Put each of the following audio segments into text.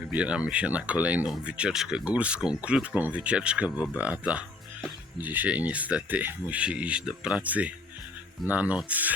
Wybieramy się na kolejną wycieczkę górską, krótką wycieczkę, bo Beata dzisiaj niestety musi iść do pracy na noc.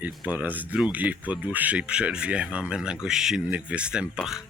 I po raz drugi po dłuższej przerwie mamy na gościnnych występach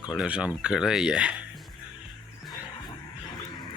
koleżankę Reję,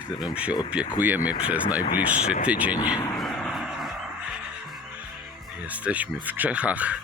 którą się opiekujemy przez najbliższy tydzień. Jesteśmy w Czechach,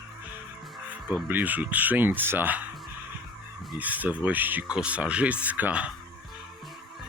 w pobliżu Trzyńca, miejscowości Kosarzyska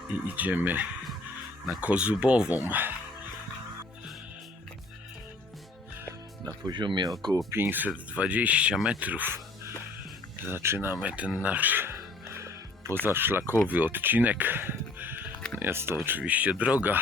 i idziemy na Kozubową. Na poziomie około 520 metrów zaczynamy ten nasz pozaszlakowy odcinek. Jest to oczywiście droga.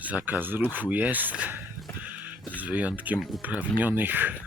Zakaz ruchu jest, z wyjątkiem uprawnionych,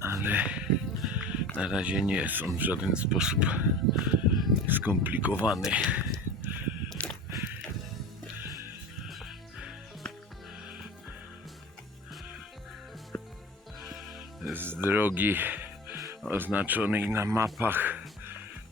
ale na razie nie jest on w żaden sposób skomplikowany. Z drogi oznaczonej na mapach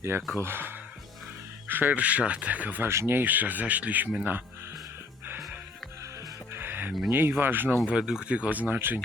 jako szersza, taka ważniejsza, zeszliśmy na mniej ważną według tych oznaczeń,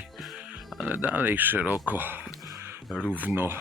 ale dalej szeroko, równo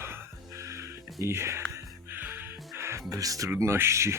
i bez trudności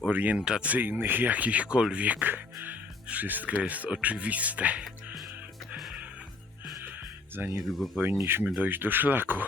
orientacyjnych jakichkolwiek. Wszystko jest oczywiste. Za niedługo powinniśmy dojść do szlaku.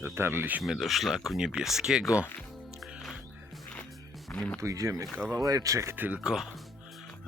Dotarliśmy do szlaku niebieskiego. Nim pójdziemy kawałeczek tylko.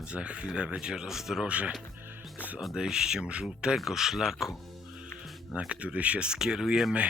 Za chwilę będzie rozdroże z odejściem żółtego szlaku, na który się skierujemy.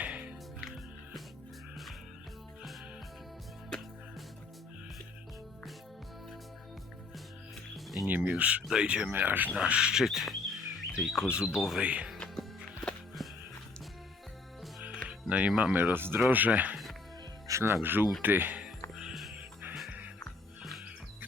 I nim już dojdziemy aż na szczyt tej kozubowej. No i mamy rozdroże, szlak żółty,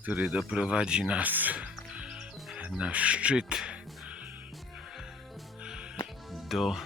który doprowadzi nas na szczyt do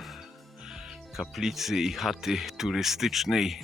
kaplicy i chaty turystycznej,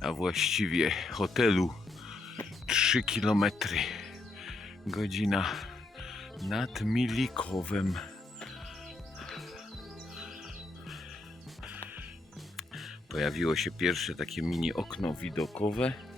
a właściwie hotelu 3 km godzina nad Milikowem. Pojawiło się pierwsze takie mini okno widokowe.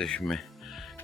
Jesteśmy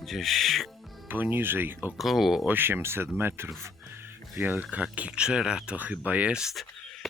gdzieś poniżej około 800 metrów. Wielka kiczera to chyba jest.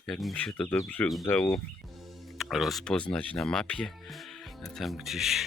Jak mi się to dobrze udało rozpoznać na mapie. A tam gdzieś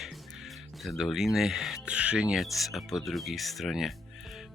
te doliny Trzyniec, a po drugiej stronie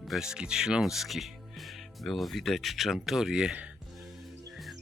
Beskid Śląski. Było widać Czantorię,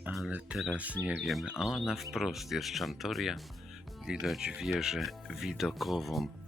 ale teraz nie wiem. A ona wprost jest Czantoria. Widać wieżę widokową.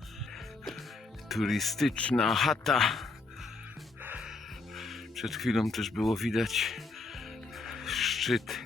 Turystyczna chata. Przed chwilą też było widać szczyt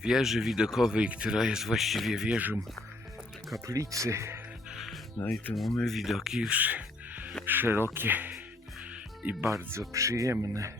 wieży widokowej, która jest właściwie wieżą kaplicy. No i tu mamy widoki już szerokie i bardzo przyjemne.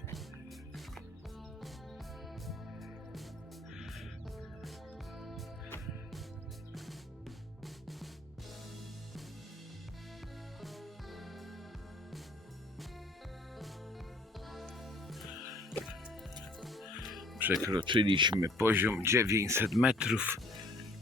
Przekroczyliśmy poziom 900 metrów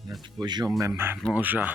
nad poziomem morza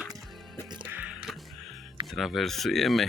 trawersujemy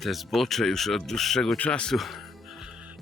te zbocze już od dłuższego czasu,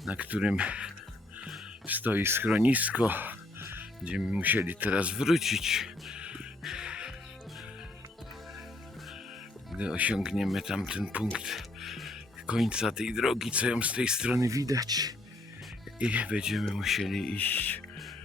na którym stoi schronisko. Będziemy musieli teraz wrócić. Gdy osiągniemy tamten punkt końca tej drogi, co ją z tej strony widać, i będziemy musieli iść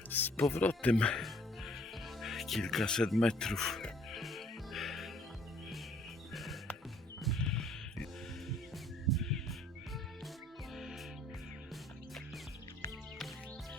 z powrotem kilkaset metrów.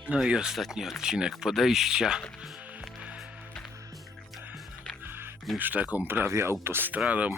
No i ostatni odcinek podejścia. już taką prawie autostradą.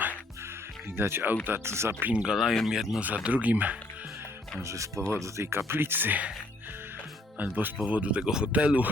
Widać auta co zapingalają jedno za drugim. Może z powodu tej kaplicy, albo z powodu tego hotelu.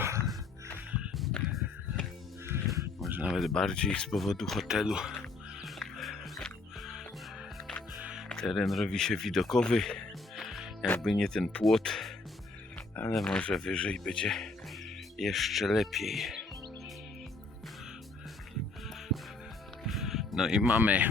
Może nawet bardziej z powodu hotelu. Teren robi się widokowy, jakby nie ten płot, ale może wyżej będzie jeszcze lepiej. No i mamy,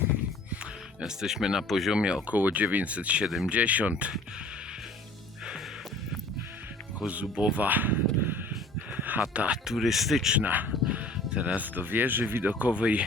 jesteśmy na poziomie około 970. Kozubowa chata turystyczna. Teraz do wieży widokowej,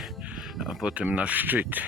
a potem na szczyt.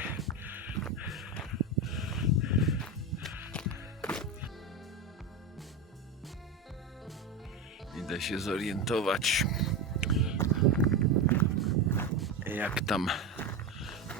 Idę się zorientować, jak tam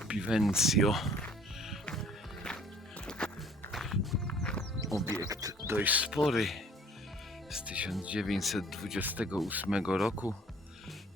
Pivencio. Obiekt dość spory 1928 roku,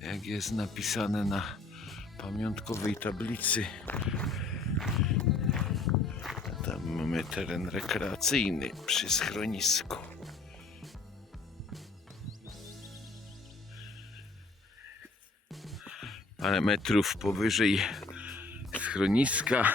jak jest napisane na pamiątkowej tablicy. Tam mamy teren rekreacyjny przy schronisku. Parę metrów powyżej schroniska,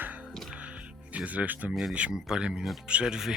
gdzie zresztą mieliśmy parę minut przerwy,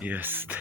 jest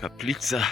kaplica.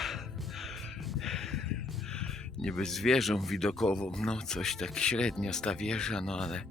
Niby z wieżą widokową, no coś tak średnio z ta wieża, no ale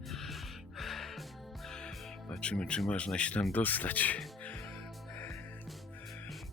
zobaczymy czy można się tam dostać.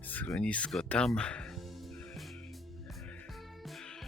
Schronisko tam.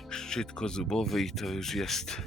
Szczyt kozubowy i to już jest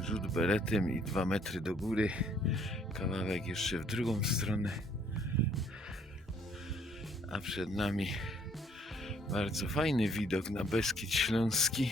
rzut beretem i dwa metry do góry. Kawałek jeszcze w drugą stronę. A przed nami bardzo fajny widok na Beskid Śląski.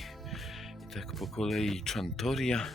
I tak po kolei Czantoria.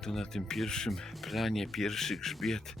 Tu na tym pierwszym planie, pierwszy grzbiet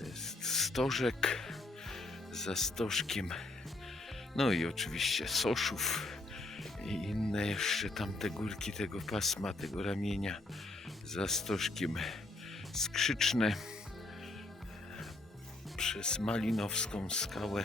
jest stożek za stożkiem. No i oczywiście Soszów i inne jeszcze tamte górki tego pasma, tego ramienia za stożkiem skrzyczne przez Malinowską skałę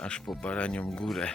aż po Baranią Górę.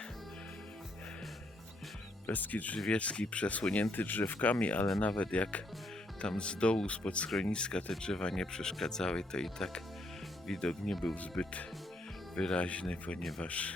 Beskid Żywiecki przesłonięty drzewkami, ale nawet jak tam z dołu, spod schroniska te drzewa nie przeszkadzały, to i tak widok nie był zbyt wyraźny, ponieważ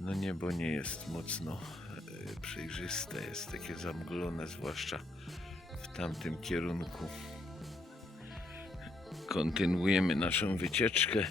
no niebo nie jest mocno e, przejrzyste, jest takie zamglone, zwłaszcza w tamtym kierunku. Kontynuujemy naszą wycieczkę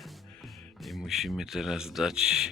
i musimy teraz dać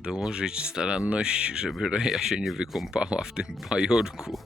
dołożyć staranności, żeby Reja się nie wykąpała w tym bajorku,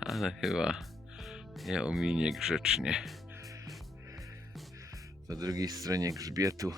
ale chyba je ominie grzecznie. Po drugiej stronie grzbietu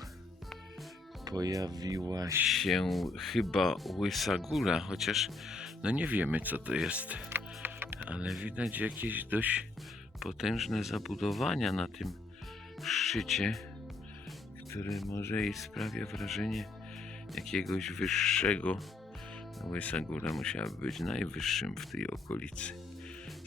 pojawiła się chyba łysa góra, chociaż no nie wiemy co to jest, ale widać jakieś dość potężne zabudowania na tym szczycie, które może i sprawia wrażenie jakiegoś wyższego. No, Łysa góra musiała być najwyższym w tej okolicy.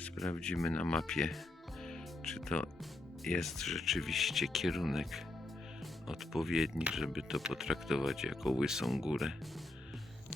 Sprawdzimy na mapie, czy to jest rzeczywiście kierunek odpowiedni, żeby to potraktować jako łysą górę.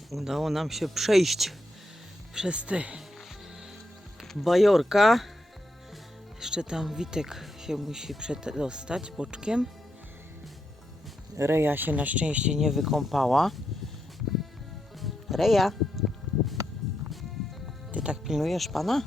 Udało nam się przejść przez te bajorka. Jeszcze tam Witek się musi przedostać boczkiem. Reja się na szczęście nie wykąpała. Reja! Ty tak pilnujesz pana?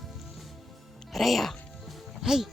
Reja! Hej!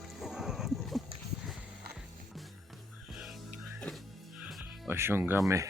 Osiągamy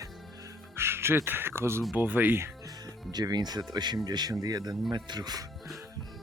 szczyt Kozubowej 981 metrów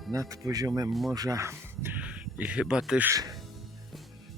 nad poziomem morza i chyba też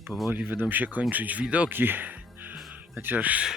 powoli będą się kończyć widoki chociaż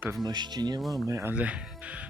pewności nie mamy, ale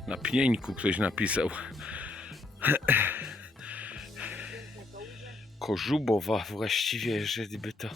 na pieńku ktoś napisał. Korzubowa właściwie, jeżeli by to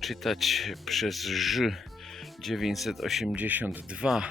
czytać przez Ż 982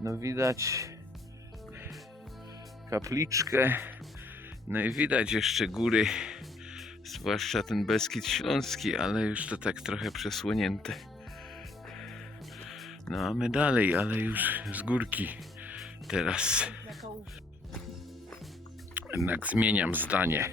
no widać kapliczkę no i widać jeszcze góry Zwłaszcza ten Beskid Śląski, ale już to tak trochę przesłonięte. No a my dalej, ale już z górki teraz. Jednak zmieniam zdanie.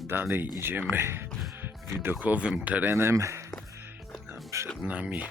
Dalej idziemy widokowym terenem. Tam przed nami,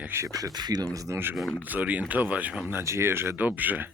jak się przed chwilą zdążyłem zorientować, mam nadzieję, że dobrze.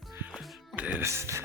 To jest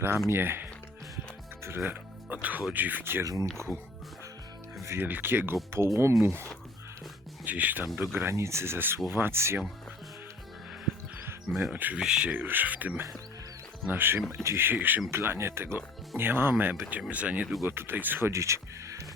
ramię, które odchodzi w kierunku wielkiego połomu, gdzieś tam do granicy ze Słowacją. My oczywiście już w tym naszym dzisiejszym planie tego nie mamy. Będziemy za niedługo tutaj schodzić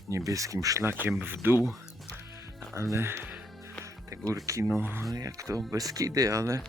niebieskim szlakiem w dół, ale te górki, no jak to Beskidy, ale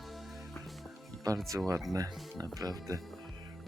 bardzo ładne, naprawdę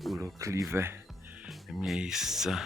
urokliwe miejsca.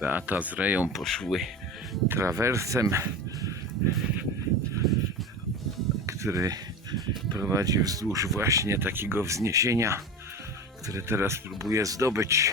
Beata z Reją poszły trawersem, który prowadzi wzdłuż właśnie takiego wzniesienia, które teraz próbuję zdobyć.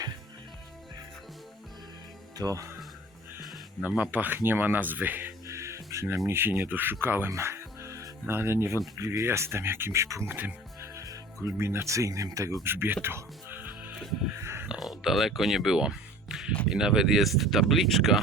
To na mapach nie ma nazwy. Przynajmniej się nie doszukałem. No ale niewątpliwie jestem jakimś punktem kulminacyjnym tego grzbietu. No, daleko nie było. I nawet jest tabliczka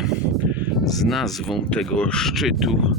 z nazwą tego szczytu.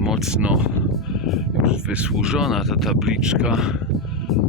Mocno już wysłużona ta tabliczka,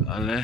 ale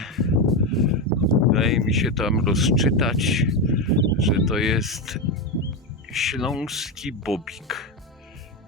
daje mi się tam rozczytać, że to jest Śląski Bobik.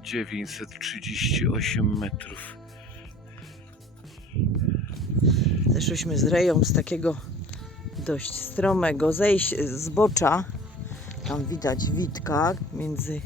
938 metrów. Zeszłyśmy z reją z takiego dość stromego zejść zbocza. Tam widać witka między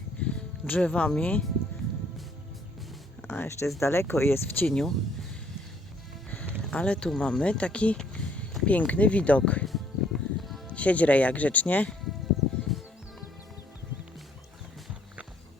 drzewami. A jeszcze jest daleko i jest w cieniu. Ale tu mamy taki piękny widok. Siedź reja grzecznie.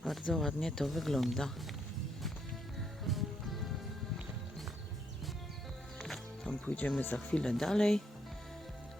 Bardzo ładnie to wygląda. Tam pójdziemy za chwilę dalej.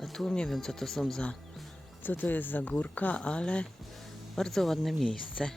A tu nie wiem co to są za. Co to jest za górka, ale bardzo ładne miejsce.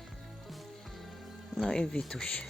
No i Wituś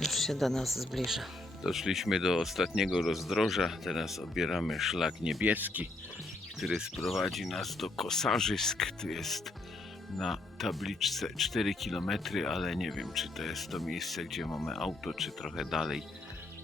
już się do nas zbliża. Doszliśmy do ostatniego rozdroża. Teraz obieramy szlak niebieski, który sprowadzi nas do Kosarzysk. Tu jest na tabliczce 4 km, ale nie wiem, czy to jest to miejsce, gdzie mamy auto, czy trochę dalej.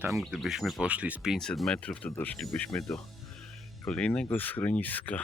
Tam, gdybyśmy poszli z 500 metrów, to doszlibyśmy do kolejnego schroniska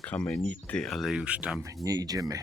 Kamenity, ale już tam nie idziemy.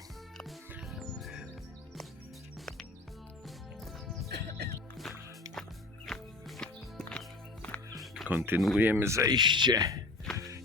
Kontynuujemy zejście.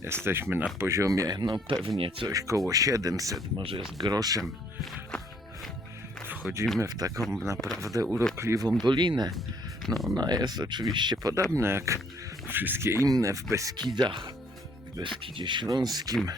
Jesteśmy na poziomie, no pewnie coś koło 700, może z groszem. Wchodzimy w taką naprawdę urokliwą dolinę. No ona jest oczywiście podobna jak wszystkie inne w Beskidach, w Beskidzie Śląskim,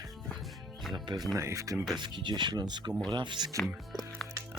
zapewne i w tym Beskidzie Śląsko-Morawskim,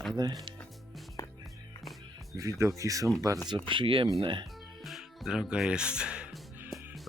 ale widoki są bardzo przyjemne. Droga jest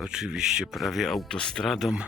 oczywiście prawie autostradą.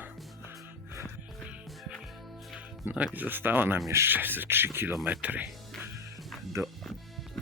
No i zostało nam jeszcze ze 3 km do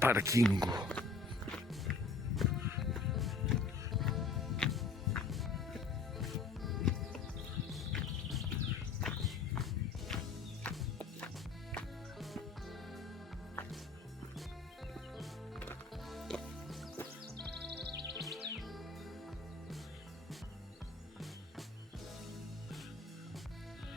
parkingu.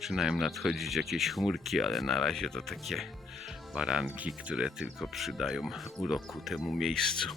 Zaczynają nadchodzić jakieś chmurki, ale na razie to takie baranki, które tylko przydają uroku temu miejscu.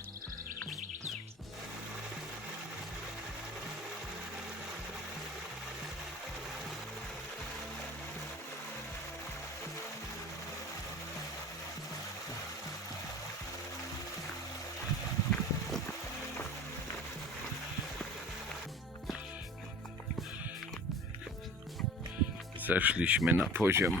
Zeszliśmy na poziom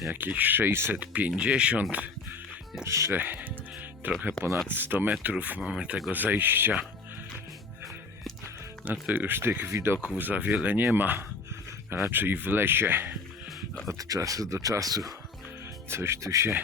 jakieś 650. Jeszcze trochę ponad 100 metrów mamy tego zejścia. no to już tych widoków za wiele nie ma. Raczej w lesie od czasu do czasu coś tu się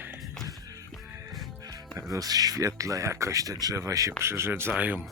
rozświetla, jakoś te drzewa się przerzedzają.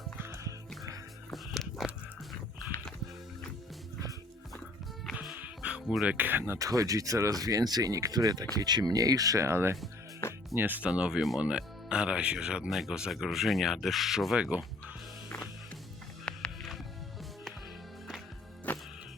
Chmurek nadchodzi coraz więcej, niektóre takie ciemniejsze, ale nie stanowią one na razie żadnego zagrożenia deszczowego.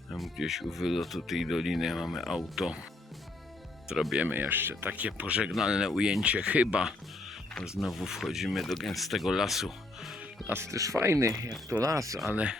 Tam gdzieś u wylotu tej doliny mamy auto. Zrobimy jeszcze takie pożegnalne ujęcie chyba. Znowu wchodzimy do gęstego lasu. Las też fajny, jak to las, ale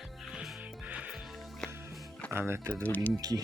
ale te dolinki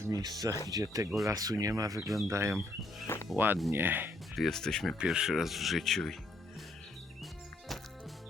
w miejscach, gdzie tego lasu nie ma, wyglądają ładnie. Jesteśmy pierwszy raz w życiu i,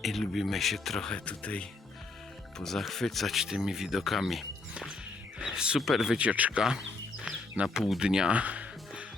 i lubimy się trochę tutaj pozachwycać tymi widokami. Super wycieczka na pół dnia.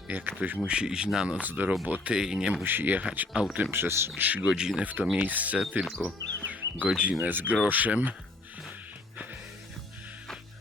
Jak ktoś musi iść na noc do roboty i nie musi jechać autem przez 3 godziny w to miejsce, tylko godzinę z groszem.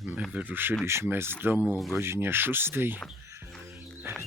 My wyruszyliśmy z domu o godzinie 6.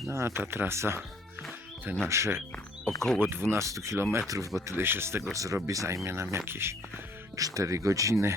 No a ta trasa, te nasze około 12 km, bo tyle się z tego zrobi, zajmie nam jakieś 4 godziny.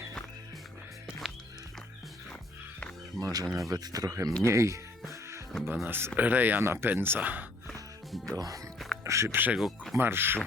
Może nawet trochę mniej. Chyba nas Reja napędza do szybszego marszu.